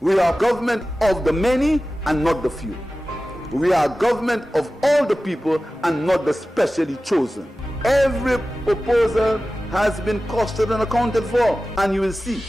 We are government of the many and not the few. We are government of all the people and not the specially chosen. Every proposal has been costed and accounted for, and you will see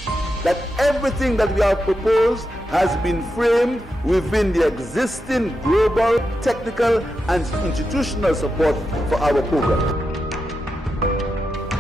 that everything that we have proposed has been framed within the existing global, technical, and institutional support for our program.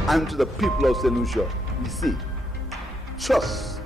And to the people of St. Lucia, we say, trust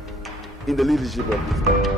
in the leadership of this country.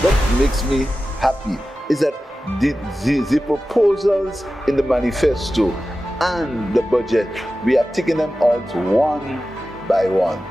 What makes me happy is that the, the, the proposals in the manifesto and the budget, we are taking them out one by one.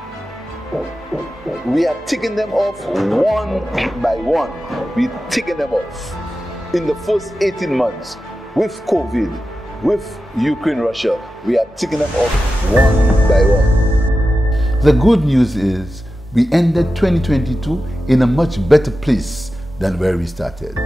We are taking them off one by one. We're taking them off. In the first 18 months, with COVID, with Ukraine, Russia, we are taking them off one by one. The good news is we ended 2022 in a much better place than where we started.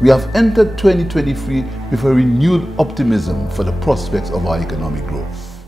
We have entered 2023 with a renewed optimism for the prospects of our economic growth.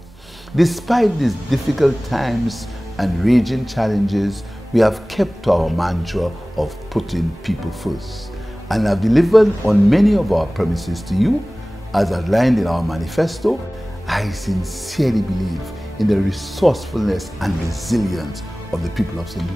Despite these difficult times and raging challenges, we have kept our mantra of putting people first and have delivered on many of our promises to you as outlined in our manifesto. I sincerely believe in the resourcefulness and resilience of the people of St.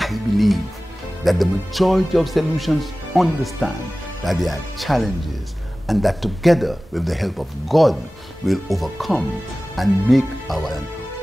I believe that the majority of St. Lucians understand that there are challenges and that together with the help of God we'll overcome and make our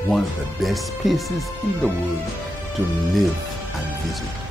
one of the best places in the world to live and visit.